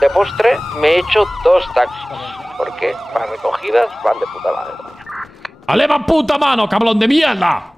de postre me he hecho dos taxis. Porque para recogidas van de puta madre. ¡Aleva puta mano, cabrón de mierda!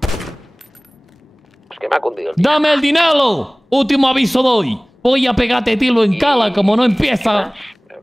Es que me ha cundido el día. ¡Dame el dinero! Último aviso doy. Voy a pegarte tiro en cala como no empieza.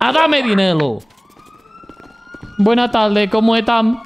¡A dame dinero! Buenas tardes, ¿cómo están?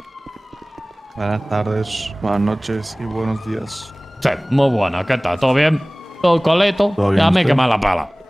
Buenas tardes, buenas noches y buenos días. Sí, muy buena, ¿qué tal? ¿Todo bien? ¿Todo coleto? Todo bien, ya me la pala.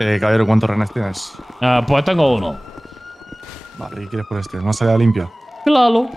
Eh, caballero, ¿cuántos renes tienes? Ah, pues tengo uno. Vale, ¿y quieres por este? ¿Una salida limpia? Claro.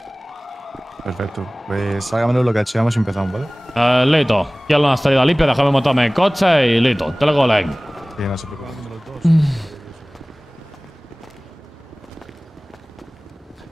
Perfecto. Pues hágamelo lo que echamos y empezamos, ¿vale? Eh, listo. Quiero una salida limpia, déjame montarme el coche y listo. Te lo leen. Sí, no se preocupe.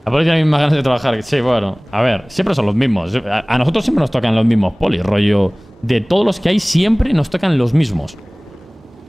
La poli tiene las mismas ganas de trabajar. Sí, bueno. A ver, siempre son los mismos. A, a nosotros siempre nos tocan los mismos poli, rollo. De todos los que hay, siempre nos tocan los mismos.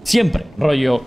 Siempre, rollo.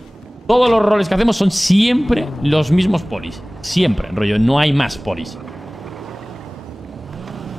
Todos los roles que hacemos son siempre los mismos polis. Siempre, rollo. No hay más polis.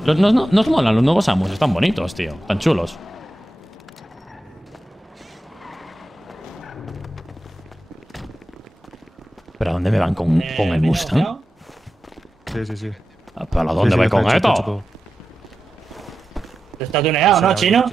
Los- Nos, molan los nuevos amos. Están bonitos, tío. Están chulos. ¿Pero a dónde me van con, con el Mustang? Sí, sí, sí. Ah, ¿Pero a dónde sí, voy con hecho, esto? Está tuneado, ¿no, chino?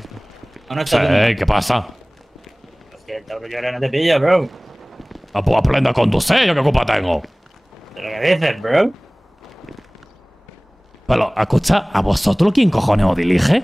¿O no está tuneado? ¿qué pasa? Tauro Llora no te pilla, bro. Ah, pues aprenda a conducir, yo qué culpa tengo. ¿De lo que dices, bro? Pero, escucha, ¿a vosotros quién cojones os dirige?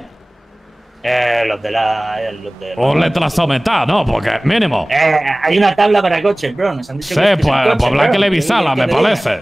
Eh, los de la... eh, Los de Os letras aumentar, ¿no? Porque, mínimo. Eh, hay una tabla para coches, bro. Nos han dicho Sí, que pues, pues habrá que revisarla, ¿Qué me parece.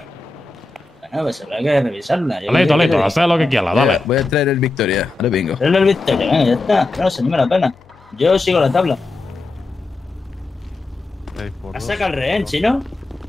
Bueno, pues habrá que revisarla. Yo Listo, listo, haz lo que quieras, dale. Voy a traer el Victoria. Ahora vengo. Pero el Victoria, venga, ya está. No, se anima la pena. Yo sigo la tabla. ¿Has sacado el rehén, chino?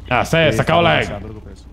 Ah, sí, Sí, sacado la preocupes.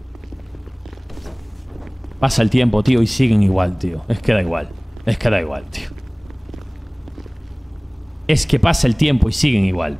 Pasa el tiempo, tío, y siguen igual, tío. Es que da igual. Es que da igual, tío. Es que pasa el tiempo y siguen igual.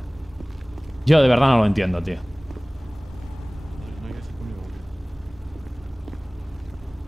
Yo de verdad no lo entiendo, tío.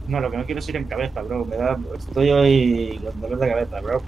No, lo que no quiero es ir en cabeza, bro. Me da... Estoy hoy con dolor de cabeza, bro.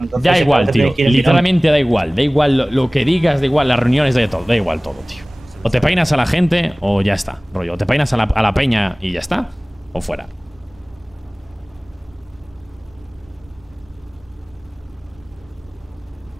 Entonces, Da igual, tío. Literalmente da igual. Da igual lo, lo que digas, da igual las reuniones, da todo. Da igual todo, tío. O te peinas a la gente o ya está. Rollo, o te peinas a la, a la peña y ya está. O fuera.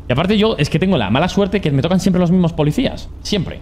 Y aparte yo es que tengo la mala suerte que me tocan siempre los mismos policías. Siempre.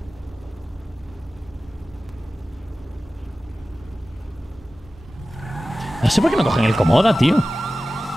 No sé por qué no cogen el Comoda, tío.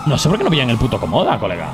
No sé por qué no pillan el puto Comoda, colega.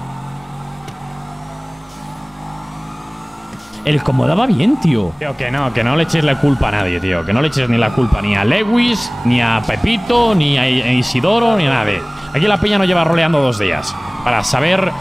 El Comoda va bien, tío. Tío, que no, que no le eches la culpa a nadie, tío. Que no le eches ni la culpa ni a Lewis, ni a Pepito, ni a Isidoro, ni a nadie. Aquí la peña no lleva roleando dos días. Para saber.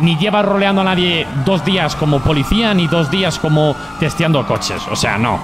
Ni, lleva roleando a nadie dos días como policía, ni dos días como testeando coches. O sea, no.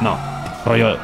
No. Rollo.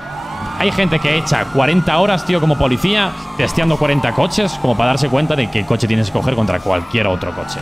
Hay gente que echa 40 horas, tío, como policía, testeando 40 coches, como para darse cuenta de qué coche tienes que coger contra cualquier otro coche.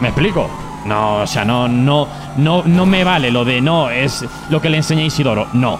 ¿Me explico? No, o sea, no, no, no, no me vale lo de no, es lo que le enseña Isidoro. No.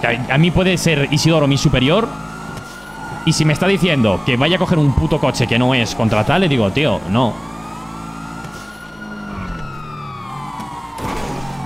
Que A, a mí puede ser Isidoro mi superior. Y si me está diciendo que vaya a coger un puto coche que no es contra tal, le digo, tío, no.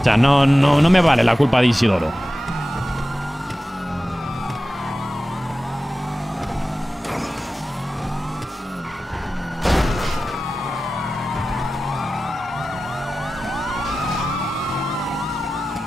O sea, no, no, no me vale la culpa de Isidoro.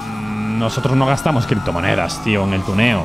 Mm, Nosotros no gastamos criptomonedas, tío, en el tuneo.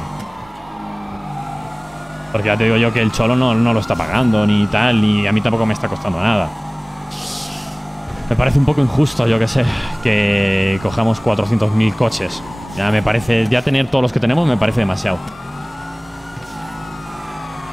Porque ya te digo yo que el cholo no, no lo está pagando, ni tal, ni a mí tampoco me está costando nada. Me parece un poco injusto, yo que sé, que cojamos 400.000 coches. Ya me parece, ya tener todos los que tenemos me parece demasiado.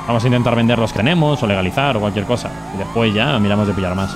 Vamos a intentar vender los que tenemos, o legalizar, o cualquier cosa. Y después ya miramos de pillar más.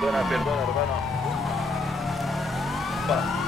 Perdona, perdona, hermano. Pa.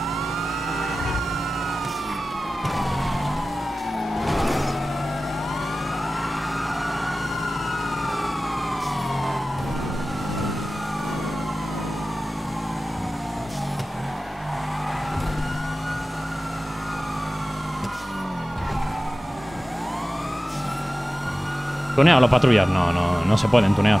¿Tuneado los patrullas? No, no, no se pueden tunear.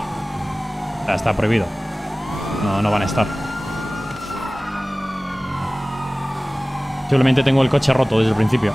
O está prohibido. No, no van a estar. Simplemente tengo el coche roto desde el principio.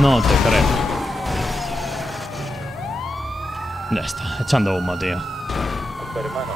No te creo. Ya está, echando humo, tío. hermano.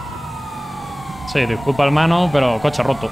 Sí, disculpa hermano, pero coche roto.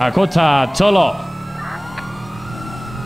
Escucha, Cholo.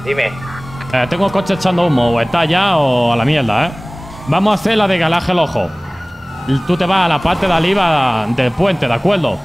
Dime. Eh, tengo el coche echando humo. O está ya o a la mierda, ¿eh? Vamos a hacer la de galaje el ojo. Tú te vas a la parte de arriba del puente, ¿de acuerdo?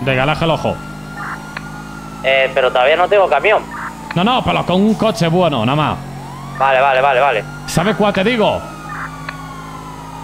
De galaje el ojo. Eh, pero todavía no tengo camión. No, no, pero con un coche bueno, nada más. Vale, vale, vale, vale. ¿Sabes cuál te digo?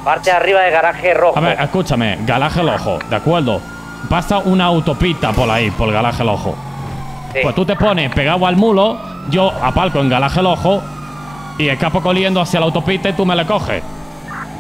Parte arriba de garaje rojo. A ver, escúchame, galaje el ojo, ¿de acuerdo? Pasa una autopista por ahí, por el ojo. Sí. Pues tú te pones pegado al mulo, yo apalco en galaje el ojo y escapo coliendo hacia la autopista y tú me le coges.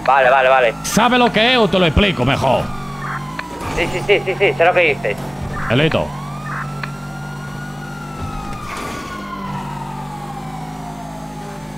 Vale, vale, vale. ¿Sabes lo que es o te lo explico mejor? Sí, sí, sí, sí, sí, sé lo que dices. Elito.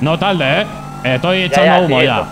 No tarde, ¿eh? Estoy echando ya, humo sí, ya. Sí.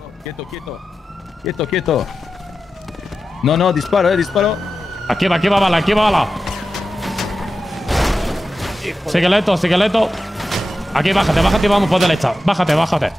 Oh, quieto, quieto. Quieto, quieto. No, no, disparo, eh, disparo. Aquí va, aquí va bala, aquí va bala. Sigueleto, sigueleto. Aquí, bájate, bájate y vamos por derecha. Bájate, bájate.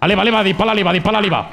Aliva, aliva, dispara, aliva, dispara, aliva.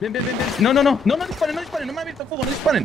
Bien, bien, bien, bien. No, no, no, no, no disparen, no disparen, no me han abierto fuego, no disparen.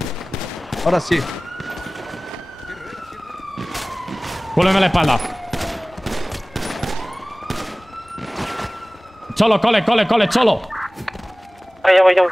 Ahora sí. Vuélveme la espalda. Cholo, cole, cole, cole, cholo. Voy, voy, voy.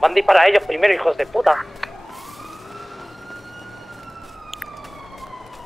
Van a disparar a ellos primero, hijos de puta.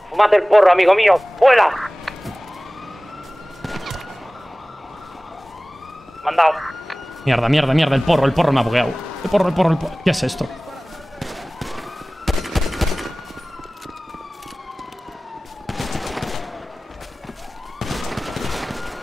Fumate el porro, amigo mío. ¡Vuela! Mandado. Mierda, mierda, mierda, el porro, el porro me ha bugueado. El porro, el porro, el porro. ¿Qué es esto?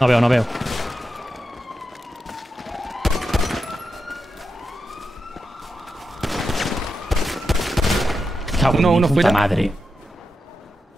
No veo, no veo. Cago en Uno, mi uno puta fuera. madre.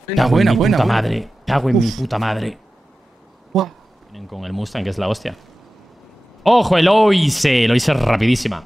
Buena, Cago buena, en mi buena. puta buena. madre. Cago en mi puta madre. Vienen con el Mustang, que es la hostia. ¡Ojo, el Oise! Lo hice rapidísima.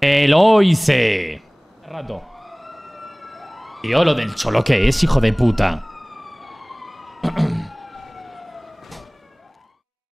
El Oise. Rato. Tío, lo del cholo que es, hijo de puta.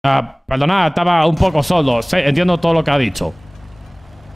ah, perdona, estaba un poco solo. Sí, entiendo todo lo que ha dicho.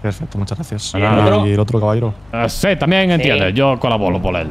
Perfecto, muchas gracias. ¿Y el otro? ¿Y el otro caballero? Ah, sí, también entiende. Yo colaboro por él.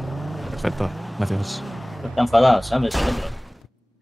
Perfecto, gracias. Está enfadado, ¿sabes? El otro.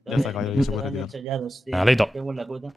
Ya está, caballero, ya se puede retirar. Sellados, tío. Alito. Qué buena puta.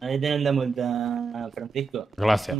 Ahí tienen la multa, Francisco. Gracias.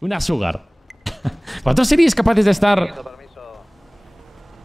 Una sugar. ¿Cuántos seríais capaces de estar.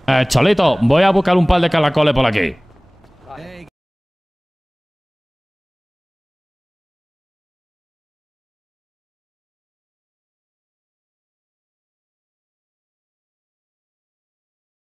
Eh, Cholito, voy a buscar un par de caracoles por aquí.